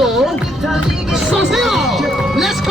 go. 서세요. Let's go.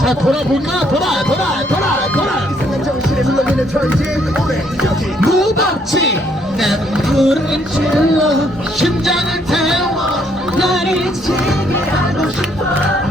자 돌아볼까 돌아 돌아 돌아 돌아 무법지 난 불을 질러 심장을 태워 날 잊히게 하고 싶어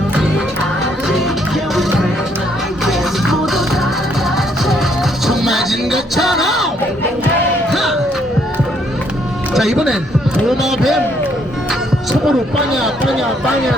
이번엔 도마뱀. 서로로 빵야 빵야 빵야.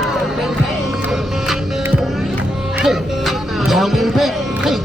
헤이. 영배 헤이.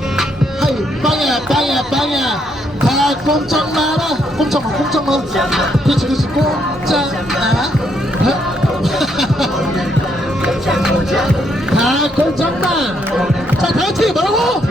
헤이. 빵야 빵야 빵야. 다 꼼짝 마라. 꼼짝 마 꼼짝 마. 그렇지 그렇지 꼼짝 마라. 다 꼼짝 마자 다같이 뭐라고?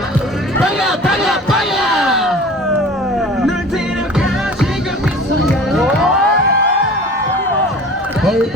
빵야 빵야 빵야 에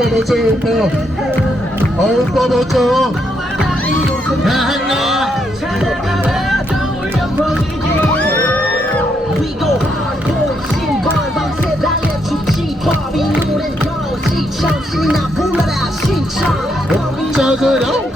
죽지 법이 노래 걸어지 정신이나 불러라 신청 왼쪽으로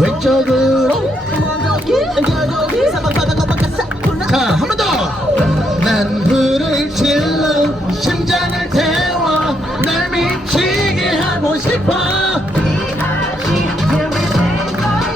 왼쪽으로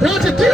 같이 뛰어!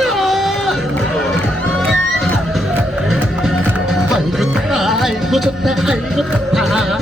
아이고 좋다, 아이고 좋다, 아이고 좋다.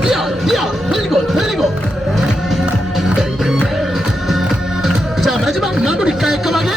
뛰어, 뛰어, 흘리고, 흘리고. 자, 마지막 마무리 깔끔하게.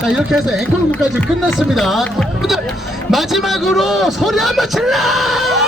자, 이렇게 해서 앵콜곡까지 끝났습니다. 마지막으로 소리 한번 질러!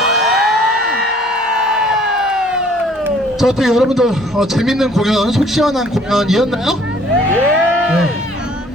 자, 어떻게 여러분들 어, 재밌는 공연, 속 시원한 공연이었나요? 네.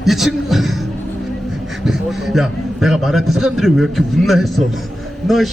이 친구 야 내가 말할 때 사람들이 왜 이렇게 웃나 했어. 너이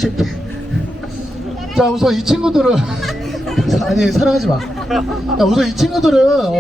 자 우선 이 친구들은 아니 사랑하지 마. 야, 우선 이 친구들은 어,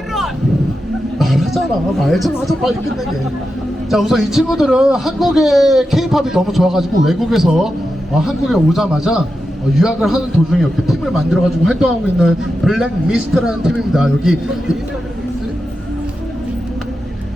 말하잖아. 말 좀 하자. 빨리 끝내게. 자 우선 이 친구들은 한국의 케이팝이 너무 좋아가지고 외국에서 어, 한국에 오자마자 어, 유학을 하는 도중에 이렇게 팀을 만들어가지고 활동하고 있는 블랙 미스트라는 팀입니다. 여기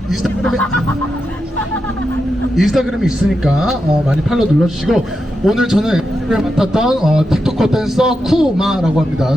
인스타그램에 인스타그램이 있으니까 어, 많이 팔로우 눌러주시고 오늘 저는 인스타그램 맡았던 어, 틱톡커 댄서 쿠마라고 합니다.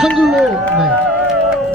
한글로 네.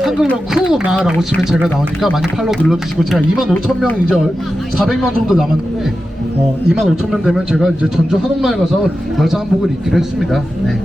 한글로 쿠마라고 치면 제가 나오니까 많이 팔로우 눌러주시고 제가 2만 5천 명 이제 400명 정도 남았는데 어, 2만 5천 명 되면 제가 이제 전주 한옥마을 가서 여자 한복을 입기로 했습니다 네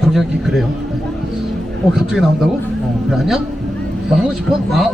공약이 그래요 네. 어 갑자기 나온다고? 어 그래 아니야? 뭐 하고 싶어? 아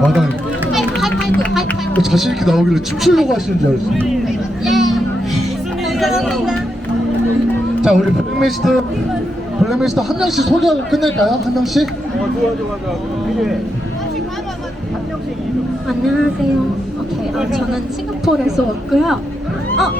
마당 하이파이브, 하이파이브. 자신 있게 나오길래 춤추려고 하시는 줄 알았어. 예. 감사합니다. 자, 우리 블랙미스트 블랙미스트 한 명씩 소개하고 끝낼까요? 한 명씩? 안녕하세요. 오케이. 어, 저는 싱가포르에서 왔고요. 어,